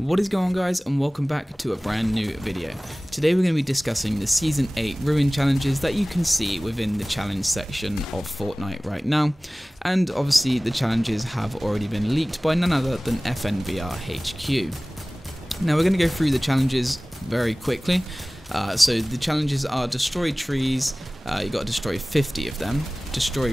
What is going on guys and welcome back to a brand new video. Today we're going to be discussing the Season 8 Ruin challenges that you can see within the challenge section of Fortnite right now. And obviously the challenges have already been leaked by none other than FNBR HQ. Now we're going to go through the challenges very quickly. Uh, so the challenges are destroy trees, uh, you got to destroy 50 of them, destroy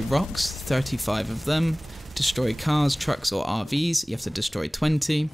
rocks, 35 of them, destroy cars, trucks or RVs, you have to destroy 20,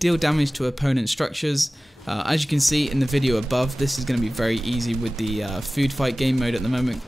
deal damage to opponent structures. Uh, as you can see in the video above, this is going to be very easy with the uh, food fight game mode at the moment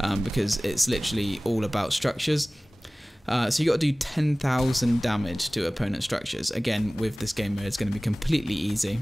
um, because it's literally all about structures. Uh, so you got to do 10,000 damage to opponent structures. Again, with this game mode, it's going to be completely easy.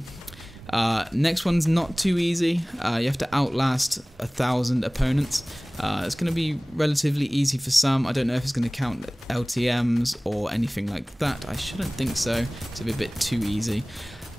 Uh, next one's not too easy. Uh, you have to outlast a thousand opponents. Uh, it's going to be relatively easy for some. I don't know if it's going to count LTMs or anything like that. I shouldn't think so. It's a bit too easy.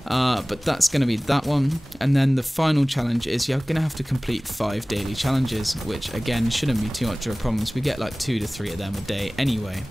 Uh, but that's going to be that one. And then the final challenge is you're going to have to complete five daily challenges, which again shouldn't be too much of a problem. we get like two to three of them a day anyway.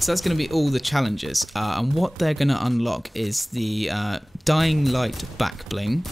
So that's going to be all the challenges. Uh, and what they're going to unlock is the uh, Dying Light back bling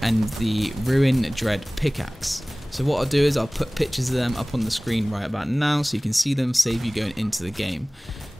and the Ruin Dread pickaxe. So what I'll do is I'll put pictures of them up on the screen right about now so you can see them, save you going into the game.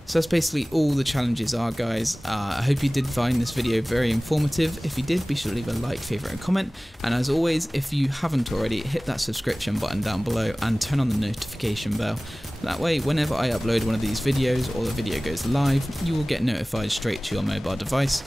So that's basically all the challenges are guys. Uh, I hope you did find this video very informative. If you did, be sure to leave a like, favourite and comment. And as always, if you haven't already, hit that subscription button down below and turn on the notification bell. That way, whenever I upload one of these videos or the video goes live, you will get notified straight to your mobile device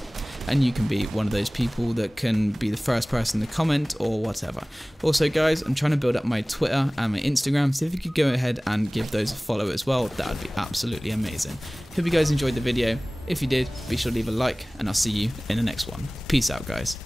and you can be one of those people that can be the first person to comment or whatever. Also guys, I'm trying to build up my Twitter and my Instagram, so if you could go ahead and give those a follow as well, that would be absolutely amazing. Hope you guys enjoyed the video. If you did, be sure to leave a like, and I'll see you in the next one. Peace out guys.